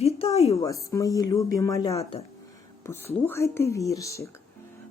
Вітаю вас, мої любі малята. Послухайте віршик.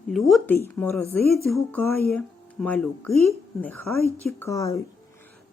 Лютий морозець гукає, малюки нехай тікають.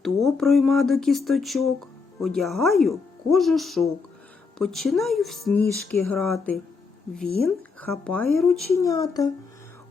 То пройма до кісточок, одягаю кожушок, починаю в сніжки грати. Він хапає рученята,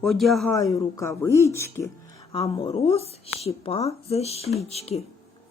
одягаю рукавички, а мороз щипа за щічки.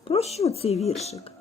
Про що цей віршик?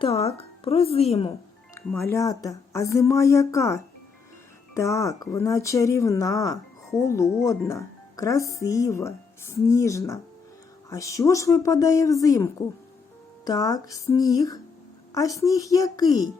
Так, про зиму. Малята, а зима яка? Так, вона чарівна, холодна, красива, сніжна. А що ж випадає взимку? Так, сніг. А сніг який?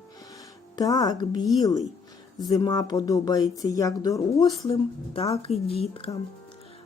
Так, білий. Зима подобається як дорослим, так і діткам.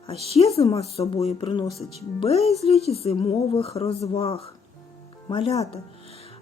А ще зима з собою приносить безліч зимових розваг. Малята,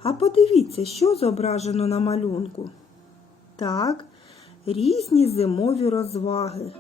а подивіться, що зображено на малюнку. Так, різні зимові розваги.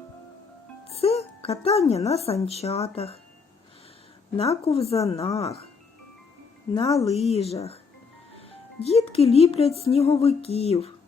Це катання на санчатах, на ковзанах, на лижах. Дітки ліплять сніговиків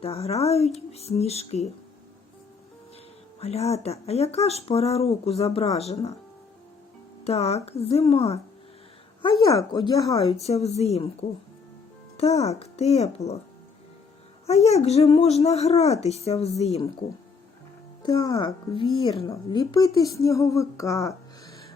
та грають в сніжки. Малята, а яка ж пора року зображена? Так, зима. А як одягаються взимку? Так, тепло. А як же можна гратися взимку? Так, вірно, ліпити сніговика,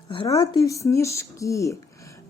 грати в сніжки,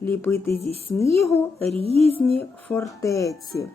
ліпити зі снігу різні фортеці.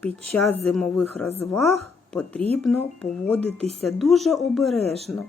Під час зимових розваг потрібно поводитися дуже обережно.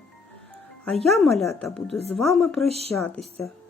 А я, малята, буду з вами прощатися.